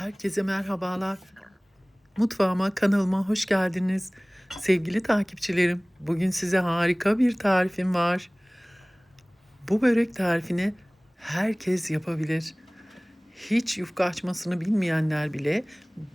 Herkese merhabalar. Mutfağıma, kanalıma hoş geldiniz. Sevgili takipçilerim, bugün size harika bir tarifim var. Bu börek tarifini herkes yapabilir. Hiç yufka açmasını bilmeyenler bile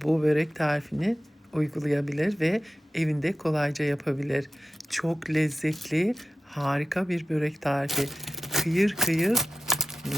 bu börek tarifini uygulayabilir ve evinde kolayca yapabilir. Çok lezzetli, harika bir börek tarifi. Kıyır kıyır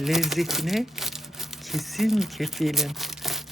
lezzetine kesin kefilim.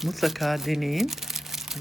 Mutlaka deneyin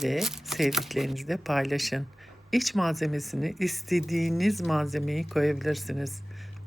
ve sevdiklerinizle paylaşın. İç malzemesini istediğiniz malzemeyi koyabilirsiniz.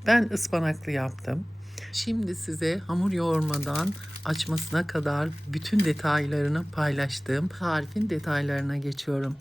Ben ıspanaklı yaptım. Şimdi size hamur yoğurmadan açmasına kadar bütün detaylarını paylaştığım tarifin detaylarına geçiyorum.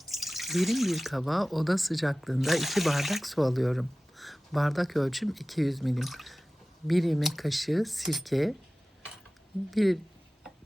Derin bir kaba oda sıcaklığında 2 bardak su alıyorum. Bardak ölçüm 200 milim. 1 yemek kaşığı sirke, 1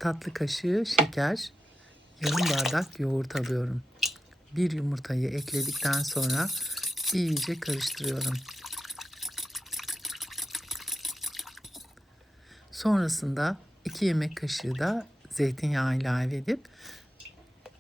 tatlı kaşığı şeker, yarım bardak yoğurt alıyorum. Bir yumurtayı ekledikten sonra iyice karıştırıyorum. Sonrasında 2 yemek kaşığı da zeytinyağı ilave edip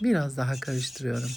biraz daha karıştırıyorum.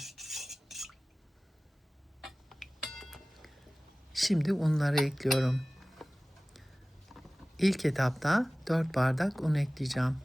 Şimdi unları ekliyorum. İlk etapta 4 bardak un ekleyeceğim.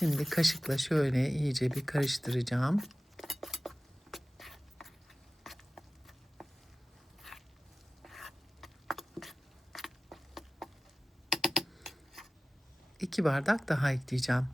Şimdi kaşıkla şöyle iyice bir karıştıracağım. İki bardak daha ekleyeceğim.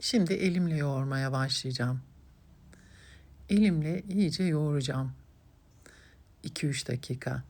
Şimdi elimle yoğurmaya başlayacağım. Elimle iyice yoğuracağım. 2-3 dakika.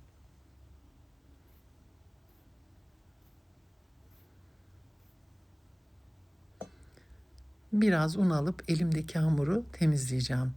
Biraz un alıp elimdeki hamuru temizleyeceğim.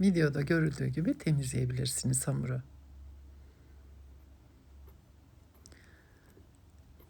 Videoda görüldüğü gibi temizleyebilirsiniz hamuru.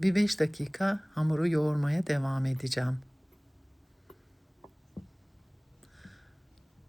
Bir 5 dakika hamuru yoğurmaya devam edeceğim.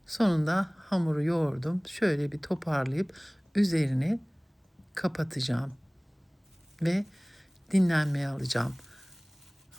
Sonunda hamuru yoğurdum. Şöyle bir toparlayıp üzerine kapatacağım ve dinlenmeye alacağım.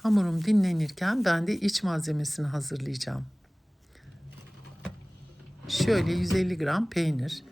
Hamurum dinlenirken ben de iç malzemesini hazırlayacağım. Şöyle 150 gram peynir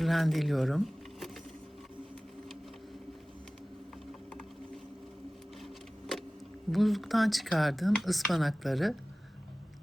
rendeliyorum. Buzluktan çıkardığım ıspanakları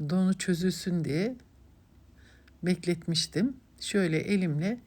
donu çözülsün diye bekletmiştim. Şöyle elimle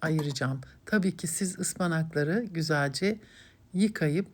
ayıracağım. Tabii ki siz ıspanakları güzelce yıkayıp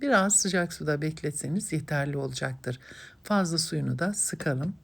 biraz sıcak suda bekletseniz yeterli olacaktır. Fazla suyunu da sıkalım.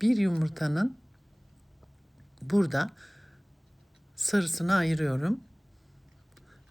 Bir yumurtanın burada sarısını ayırıyorum.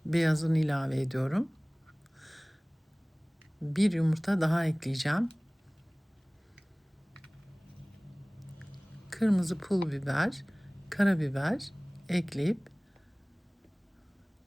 Beyazını ilave ediyorum. Bir yumurta daha ekleyeceğim. Kırmızı pul biber, karabiber ekleyip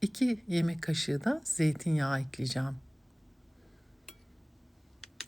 2 yemek kaşığı da zeytinyağı ekleyeceğim.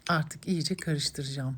Artık iyice karıştıracağım.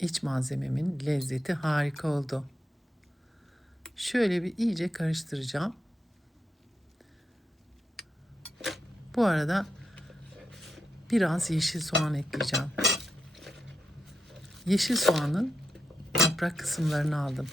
İç malzememin lezzeti harika oldu. Şöyle bir iyice karıştıracağım. Bu arada biraz yeşil soğan ekleyeceğim. Yeşil soğanın yaprak kısımlarını aldım.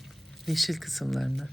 Yeşil kısımlarını.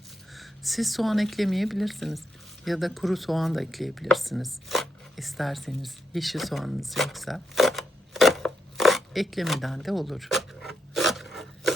Siz soğan eklemeyebilirsiniz ya da kuru soğan da ekleyebilirsiniz. İsterseniz yeşil soğanınız yoksa eklemeden de olur.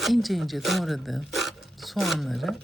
İnce ince doğradığım soğanları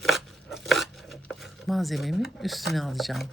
malzememin üstüne alacağım.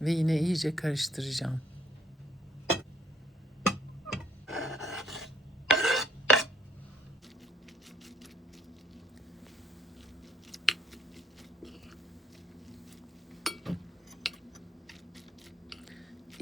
Ve yine iyice karıştıracağım.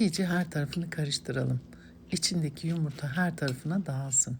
İyice her tarafını karıştıralım. İçindeki yumurta her tarafına dağılsın.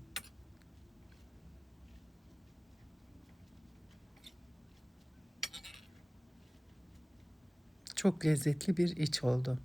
Çok lezzetli bir iç oldu.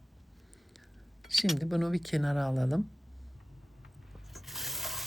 Şimdi bunu bir kenara alalım.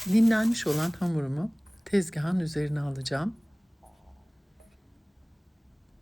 Dinlenmiş olan hamurumu tezgahın üzerine alacağım.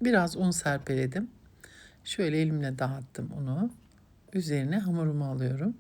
Biraz un serpeledim. Şöyle elimle dağıttım unu. Üzerine hamurumu alıyorum.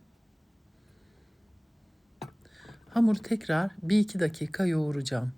Hamuru tekrar 1-2 dakika yoğuracağım.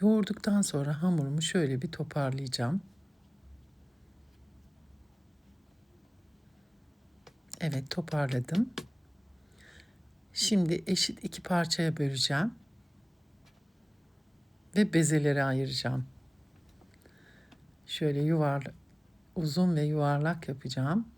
Yoğurduktan sonra hamurumu şöyle bir toparlayacağım. Evet toparladım. Şimdi eşit iki parçaya böleceğim. Ve bezelere ayıracağım. Şöyle yuvarlak, uzun ve yuvarlak yapacağım.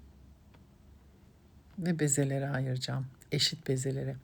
Ve bezelere ayıracağım. Eşit bezelere.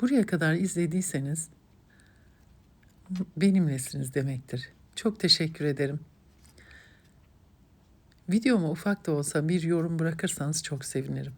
Buraya kadar izlediyseniz benimlesiniz demektir. Çok teşekkür ederim. Videoma ufak da olsa bir yorum bırakırsanız çok sevinirim.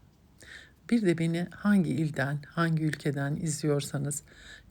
Bir de beni hangi ilden, hangi ülkeden izliyorsanız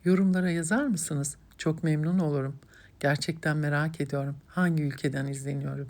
yorumlara yazar mısınız? Çok memnun olurum. Gerçekten merak ediyorum hangi ülkeden izleniyorum.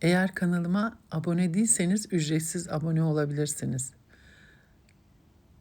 Eğer kanalıma abone değilseniz ücretsiz abone olabilirsiniz.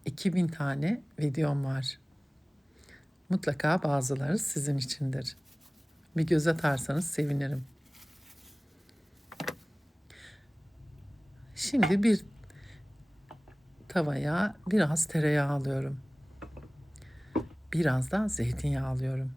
2000 tane videom var. Mutlaka bazıları sizin içindir. Bir göz atarsanız sevinirim. Şimdi bir tavaya biraz tereyağı alıyorum. Biraz da zeytinyağı alıyorum.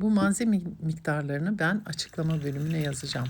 Bu malzeme miktarlarını ben açıklama bölümüne yazacağım.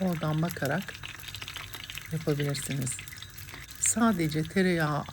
Oradan bakarak yapabilirsiniz. Sadece tereyağı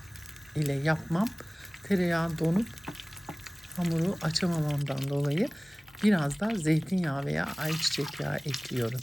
ile yapmam. Tereyağı donup hamuru açamamamdan dolayı biraz da zeytinyağı veya ayçiçek yağı ekliyorum.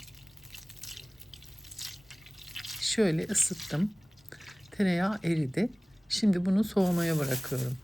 Şöyle ısıttım. Tereyağı eridi. Şimdi bunu soğumaya bırakıyorum.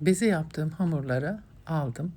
Beze yaptığım hamurları aldım.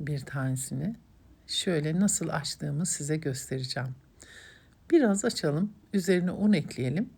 Bir tanesini. Şöyle nasıl açtığımı size göstereceğim. Biraz açalım. Üzerine un ekleyelim.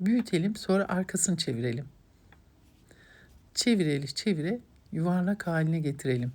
Büyütelim. Sonra arkasını çevirelim. Çevireli çevire yuvarlak haline getirelim.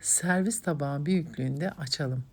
Servis tabağı büyüklüğünde açalım.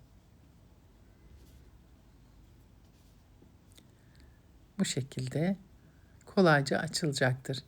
Bu şekilde kolayca açılacaktır.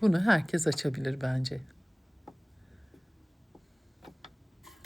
Bunu herkes açabilir bence.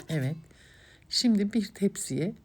Evet. Şimdi bir tepsiye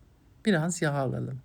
biraz yağ alalım.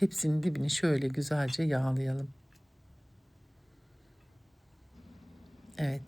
Tepsinin dibini şöyle güzelce yağlayalım. Evet.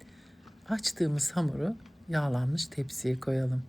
Açtığımız hamuru yağlanmış tepsiye koyalım.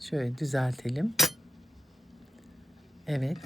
Şöyle düzeltelim. Evet.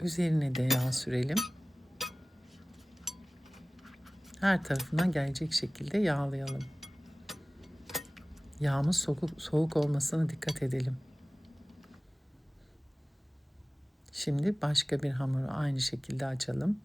Üzerine de yağ sürelim. Her tarafına gelecek şekilde yağlayalım. Yağımız soğuk, soğuk olmasına dikkat edelim. Şimdi başka bir hamuru aynı şekilde açalım.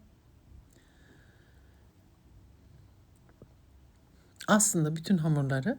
Aslında bütün hamurları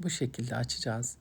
bu şekilde açacağız.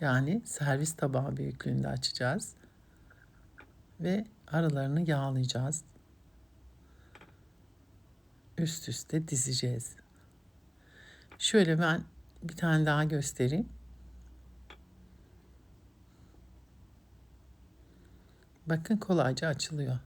Yani servis tabağı büyüklüğünde açacağız. Ve aralarını yağlayacağız. Üst üste dizeceğiz. Şöyle ben bir tane daha göstereyim. Bakın kolayca açılıyor.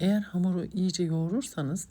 Eğer hamuru iyice yoğurursanız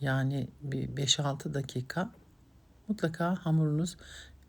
yani bir 5-6 dakika mutlaka hamurunuz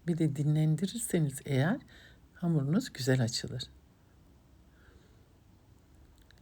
bir de dinlendirirseniz eğer hamurunuz güzel açılır.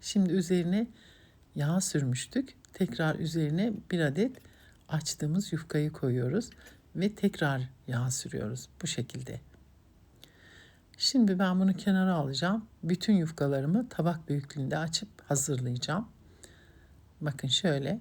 Şimdi üzerine yağ sürmüştük. Tekrar üzerine bir adet açtığımız yufkayı koyuyoruz ve tekrar yağ sürüyoruz bu şekilde. Şimdi ben bunu kenara alacağım. Bütün yufkalarımı tabak büyüklüğünde açıp hazırlayacağım. Bakın şöyle.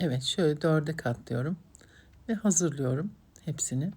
Evet şöyle dörde katlıyorum ve hazırlıyorum hepsini.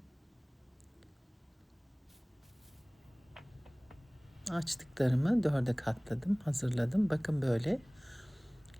Açtıklarımı dörde katladım, hazırladım. Bakın böyle.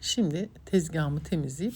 Şimdi tezgahımı temizleyip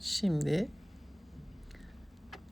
Şimdi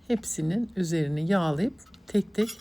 hepsinin üzerini yağlayıp tek tek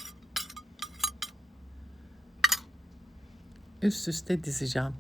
üst üste dizeceğim.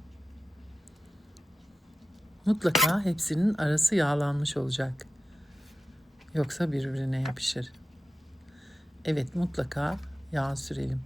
Mutlaka hepsinin arası yağlanmış olacak. Yoksa birbirine yapışır. Evet mutlaka yağ sürelim.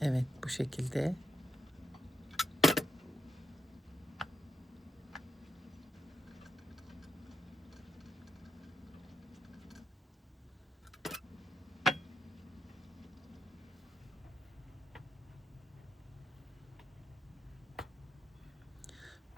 Evet bu şekilde.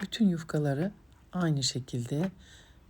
Bütün yufkaları aynı şekilde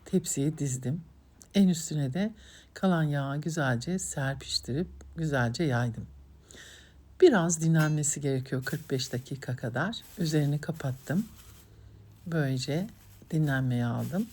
tepsiye dizdim. En üstüne de kalan yağı güzelce serpiştirip güzelce yaydım. Biraz dinlenmesi gerekiyor 45 dakika kadar. Üzerini kapattım. Böylece dinlenmeye aldım.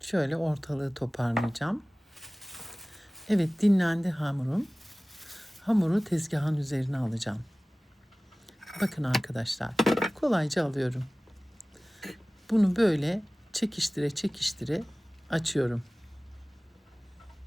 Şöyle ortalığı toparlayacağım. Evet dinlendi hamurum. Hamuru tezgahın üzerine alacağım. Bakın arkadaşlar kolayca alıyorum. Bunu böyle çekiştire çekiştire açıyorum.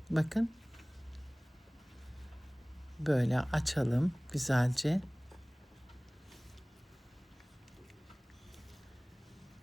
Bakın. Böyle açalım güzelce.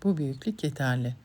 Bu büyüklük yeterli.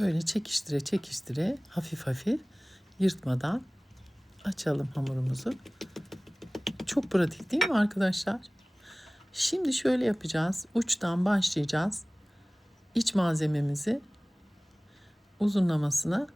Böyle çekiştire çekiştire hafif hafif yırtmadan açalım hamurumuzu. Çok pratik değil mi arkadaşlar? Şimdi şöyle yapacağız. Uçtan başlayacağız. İç malzememizi uzunlamasına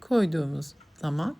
koyduğumuz zaman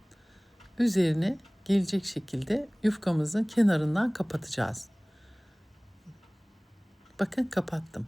üzerine gelecek şekilde yufkamızın kenarından kapatacağız. Bakın kapattım.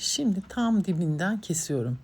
Şimdi tam dibinden kesiyorum.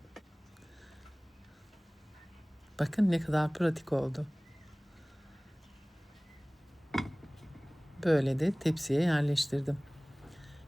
Bakın ne kadar pratik oldu. Böyle de tepsiye yerleştirdim.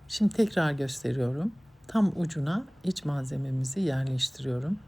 Şimdi tekrar gösteriyorum. Tam ucuna iç malzememizi yerleştiriyorum.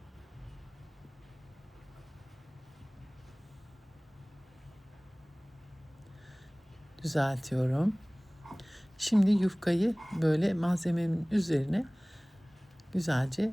Düzeltiyorum. Şimdi yufkayı böyle malzemenin üzerine güzelce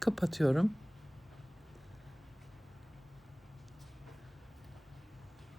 kapatıyorum.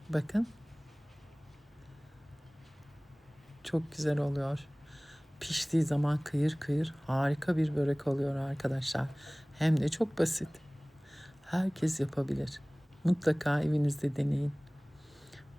Bakın. Çok güzel oluyor. Piştiği zaman kıyır kıyır harika bir börek oluyor arkadaşlar. Hem de çok basit. Herkes yapabilir. Mutlaka evinizde deneyin.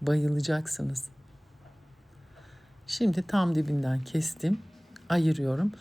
Bayılacaksınız. Şimdi tam dibinden kestim. Ayırıyorum.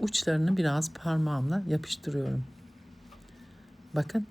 Uçlarını biraz parmağımla yapıştırıyorum. Bakın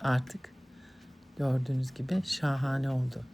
artık gördüğünüz gibi şahane oldu.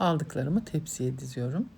Aldıklarımı tepsiye diziyorum.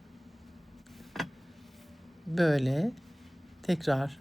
Böyle tekrar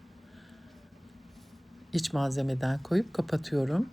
iç malzemeden koyup kapatıyorum.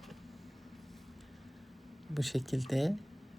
Bu şekilde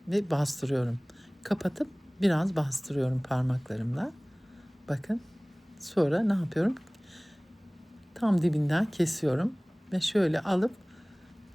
ve bastırıyorum. Kapatıp biraz bastırıyorum parmaklarımla. Bakın. Sonra ne yapıyorum? Tam dibinden kesiyorum ve şöyle alıp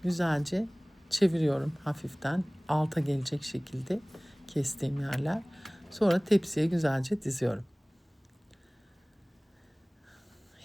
güzelce çeviriyorum hafiften alta gelecek şekilde kestiğim yerler. Sonra tepsiye güzelce diziyorum.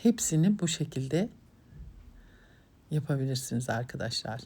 Hepsini bu şekilde yapabilirsiniz arkadaşlar.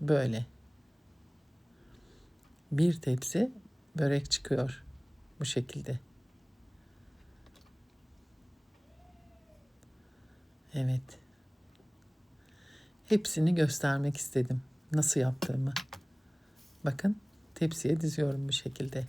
Böyle. Bir tepsi börek çıkıyor bu şekilde. Evet. Hepsini göstermek istedim. Nasıl yaptığımı. Bakın tepsiye diziyorum bu şekilde.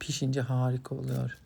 Pişince harika oluyor.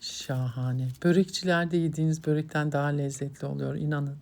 Şahane. Börekçilerde yediğiniz börekten daha lezzetli oluyor inanın.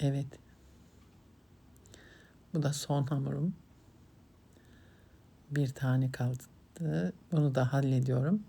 Evet. Bu da son hamurum. Bir tane kaldı. Bunu da hallediyorum.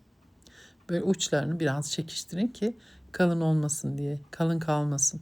Böyle uçlarını biraz çekiştirin ki kalın olmasın diye. Kalın kalmasın.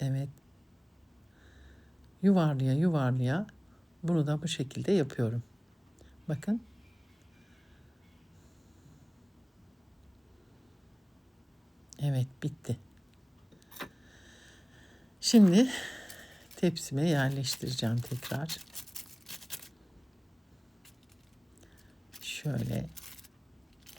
Evet. Yuvarlıya yuvarlıya Bunu da bu şekilde yapıyorum. Bakın. Evet bitti. Şimdi tepsime yerleştireceğim tekrar. Şöyle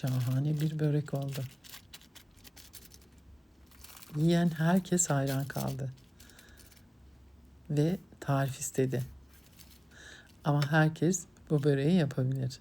şahane bir börek oldu. Yiyen herkes hayran kaldı. Ve tarif istedi. Ama herkes bu böreği yapabilir.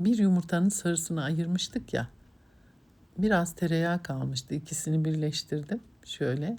Bir yumurtanın sarısını ayırmıştık ya. Biraz tereyağı kalmıştı. İkisini birleştirdim. Şöyle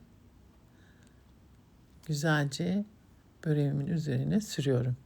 güzelce böreğimin üzerine sürüyorum.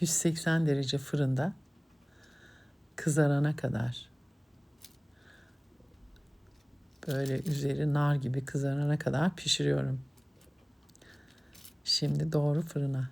180 derece fırında kızarana kadar böyle üzeri nar gibi kızarana kadar pişiriyorum. Şimdi doğru fırına.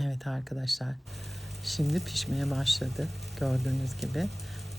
Evet arkadaşlar. Şimdi pişmeye başladı. Gördüğünüz gibi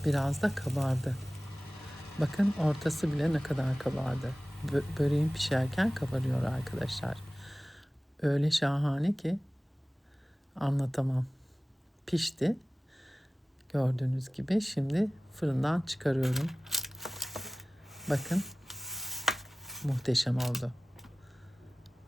biraz da kabardı. Bakın ortası bile ne kadar kabardı. Bö- böreğin pişerken kabarıyor arkadaşlar. Öyle şahane ki anlatamam. Pişti. Gördüğünüz gibi şimdi fırından çıkarıyorum. Bakın muhteşem oldu.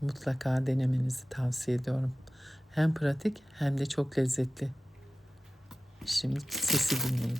Mutlaka denemenizi tavsiye ediyorum. Hem pratik hem de çok lezzetli. Şimdi sesi dinleyin.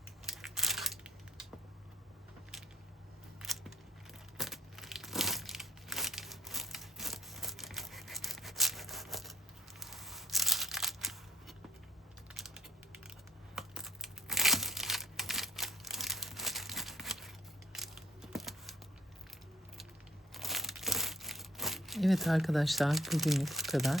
Evet arkadaşlar bugünlük bu kadar.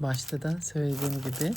Başta da söylediğim gibi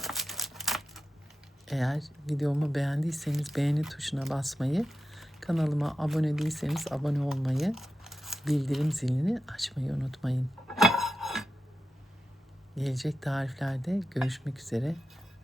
eğer videomu beğendiyseniz beğeni tuşuna basmayı, kanalıma abone değilseniz abone olmayı, bildirim zilini açmayı unutmayın. Gelecek tariflerde görüşmek üzere.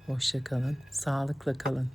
Hoşça kalın, sağlıkla kalın.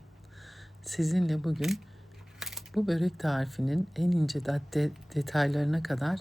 Sizinle bugün bu börek tarifinin en ince de- detaylarına kadar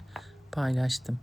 paylaştım.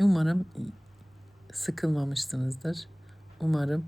Umarım sıkılmamışsınızdır. Umarım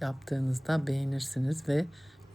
yaptığınızda beğenirsiniz ve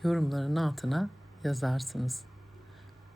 yorumların altına yazarsınız.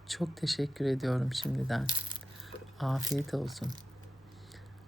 Çok teşekkür ediyorum şimdiden. Afiyet olsun.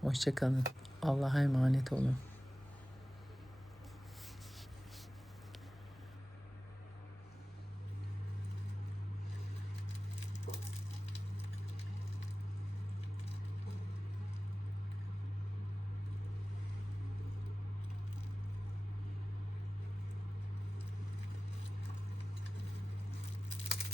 Hoşçakalın. Allah'a emanet olun.